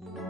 you